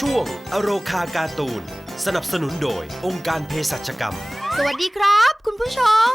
ช่วงอโรคาการ์ตูน สนับสนุนโดยองค์การเภสัชกรรม สวัสดีครับ คุณผู้ชม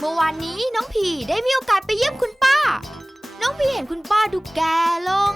เมื่อวานนี้น้องพีได้มีโอกาสไปเยี่ยมคุณป้า น้องพีเห็นคุณป้าดูแก่ลง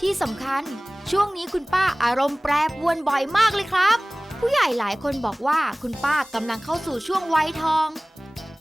ที่สำคัญช่วงนี้คุณป้าอารมณ์แปรปรวนบ่อยมากเลยครับ ผู้ใหญ่หลายคนบอกว่าคุณป้ากำลังเข้าสู่ช่วงวัยทอง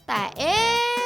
แต่เอ๊ะ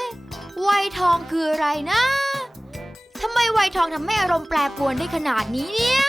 วัยทองคืออะไรนะทำไมวัยทองทำให้อารมณ์แปรปรวนได้ขนาดนี้เนี่ย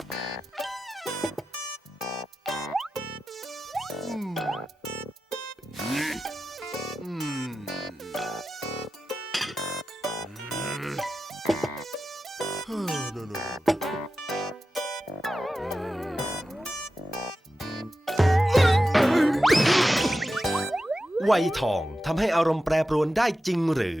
วัยทองทำให้อารมณ์แปรปรวนได้จริงหรือ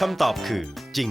คำตอบคือจริง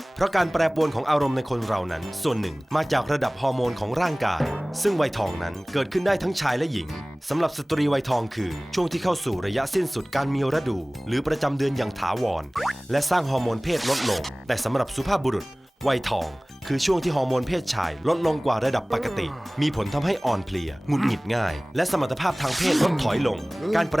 เพราะการแปรปรวนของอารมณ์ในคนเรานั้น ส่วนหนึ่งมาจากระดับฮอร์โมนของร่างกาย ซึ่งวัยทองนั้นเกิดขึ้นได้ทั้งชายและหญิงสำหรับสตรีวัยทองคือ ช่วงที่เข้าสู่ระยะสิ้นสุดการมีฤดู หรือประจำเดือนอย่างถาวร และสร้างฮอร์โมนเพศลดลง แต่สำหรับสุภาพบุรุษ วัยทอง คือช่วงที่ฮอร์โมนเพศชายลดลงกว่าระดับปกติ มีผลทำให้อ่อนเพลียหงุดหงิดง่าย และสมรรถภาพทางเพศลดถอยลง การแปร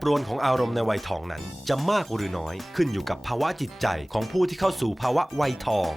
ปรวนของอารมณ์ในวัยทองนั้น จะมากหรือน้อย ขึ้นอยู่กับภาวะจิตใจของผู้ที่เข้าสู่ภาวะวัยทอง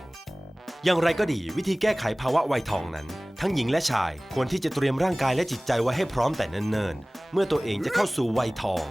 อย่างไรก็ดีวิธีแก้ไขภาวะวัยทองนั้น ทั้งหญิงและชายควรที่จะเตรียมร่างกายและจิตใจไว้ให้พร้อมแต่เนิ่นๆเมื่อตัวเองจะเข้าสู่วัยทอง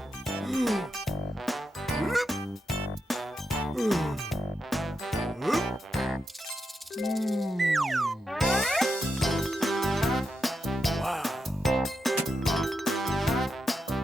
Hmm.